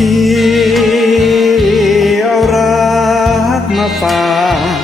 พี่เอารักมาฝาก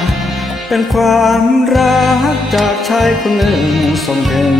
เป็นความรักจากชายคนหนึ่งส่งถึง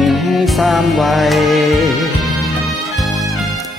สามวัย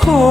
ขอ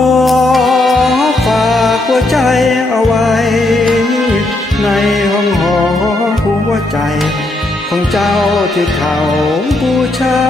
ฝากหัวใจเอาไว้ ในห้องหอหัวใจ ของเจ้าที่เขาบูชา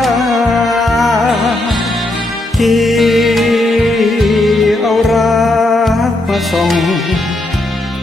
ส่ง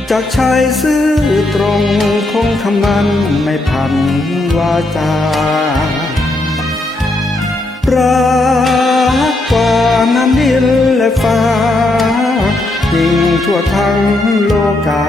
จากชายซื่อตรงคงคำมันไม่พันวาจา รักกว่าน้ำดินและฟ้ายิ่งทั่วทั้งโลกา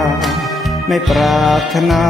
ไม่ปรารถนา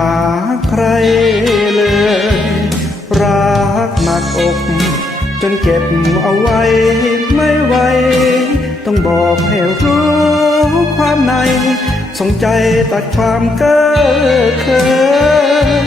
ใครเลย รักหนักอกจนเก็บเอาไว้ไม่ไหว ต้องบอกให้รู้ความในสงใจตัดความเก้อเขิน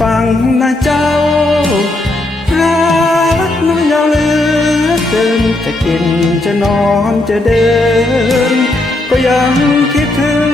ฟังนะเจ้า รักน้องยาวเหลือเกินจะกินจะนอนจะเดิน ก็ยังคิดถึง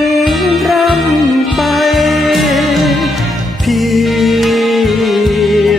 รำไป พี่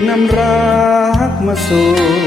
นำรักมาสู่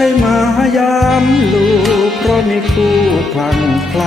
ช่มายามลูกเพราะมีคู่พลังใคร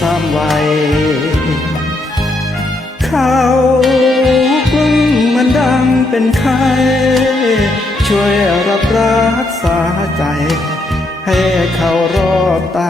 สามวัยเขากลุ้มมันดังเป็นไข้ช่วยรับรักษาใจ ให้เขารอดตา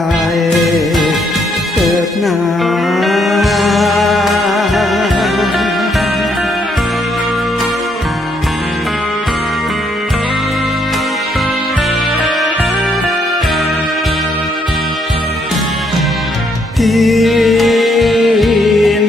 พี่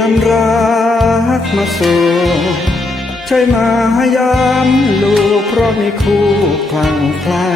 นำรักมาสู่ช่วยมายามลูกเพราะมีคู่คลั่งไคล้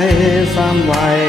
สามวัย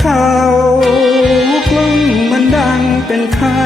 เขากลุ้มมันดังเป็นไข้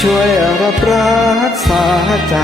ช่วยรับรักษาใจ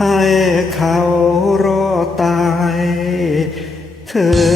ให้เขารอตายเถิด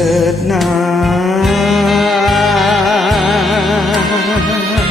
นา 你看你看你看